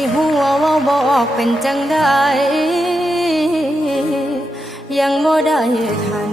ิหัวว่าบอกเป็นจังได้ยังบ่ได้ทัน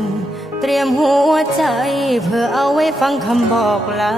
เตรียมหัวใจ เพื่อเอาไว้ฟังคำบอกลา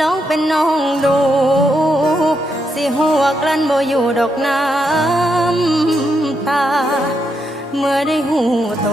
ลองเป็นน้องดู สิหัวกลั้นบ่อยู่ดอกน้ำตา เมื่อได้หูโต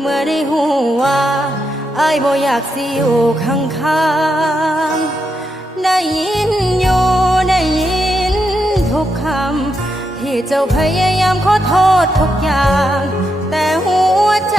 เมื่อได้หูว่าอายบ่อยากสิอยู่ข้างข้างๆได้ยินอยู่ ทุกคำ ที่เจ้าพยายามขอโทษทุกอย่าง แต่หัวใจ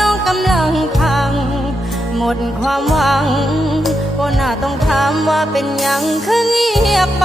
น้องกำลังพัง หมดความหวังก็น่าต้องถามว่าเป็นยังคือเงียบไป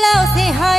แล้วสิให้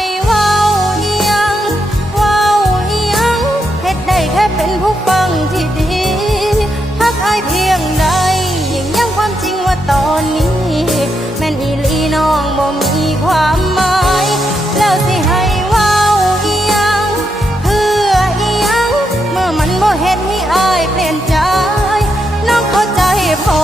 พอ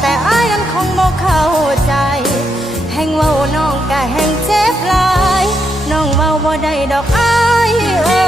แต่อายนั้นคงบ่เข้าใจ แห่งเว้าน้องก็แห่งเจ็บหลาย น้องเว้าบ่ได้ดอกอายเอ้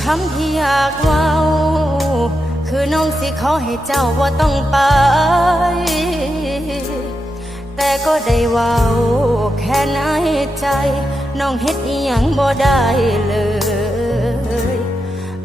คำที่อยากเว้า คือน้องสิขอให้เจ้าว่าต้องไป แต่ก็ได้เว้าแค่ในใจ น้องเฮ็ดอีหยังบ่ได้เลย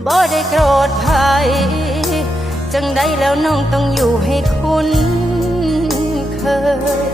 บ่ได้โกรธใครจังได้แล้วน้องต้องอยู่ให้คุ้นเคย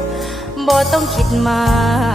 บ่ต้องคิดมา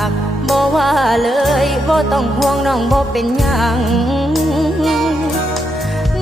กบ่ว่าเลยบ่ต้องห่วงน้องบ่เป็นหยัง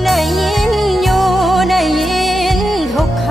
ได้ยินอยู่ได้ยินทุกค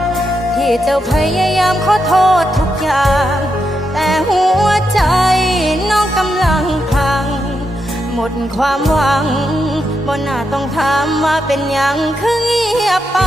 ำที่เจ้าพยายามขอโทษทุกอย่าง แต่หัวใจ ดความหวังบ่น่าต้องถามว่าเป็นอยังคือเงียบไป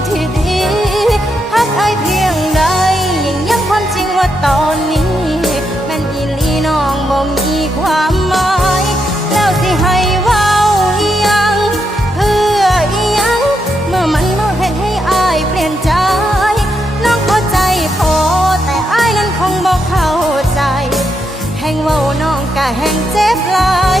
แห่งเจ็บหลาย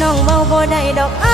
น้องเบาบ่ได้ดอก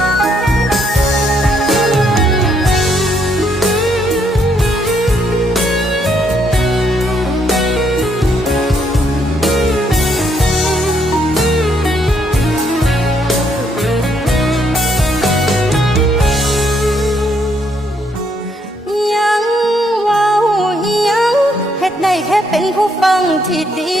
แค่เป็นผู้ฟังที่ดี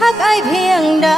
หากไอเพียงใด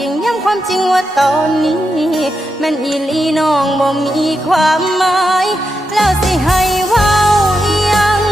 ยิ่งย้ำความจริงว่าตอนนี้ม่นอีลีน้องบ่มีความหมาย แล้วสิให้เว้าอียัง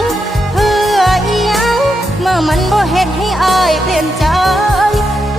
เพื่ออียังเมื่อมันบ่เฮ็ดให้อายเปลี่ยนใจ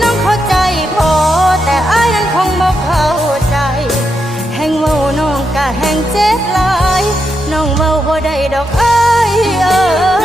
น้องเข้าใจพอแต่อายนั้นคงบ่เข้าใจ แห่งเว้าน้องกะแห่งเจ็บหลาย น้องเว้าบ่ได้ดอกเอ้ยเอ้ย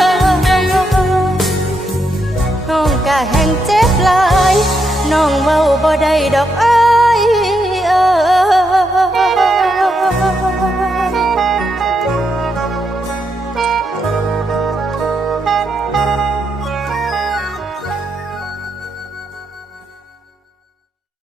น้องกะแห่งเจ็บหลายน้องเว้าบ่ได้ดอกเอ้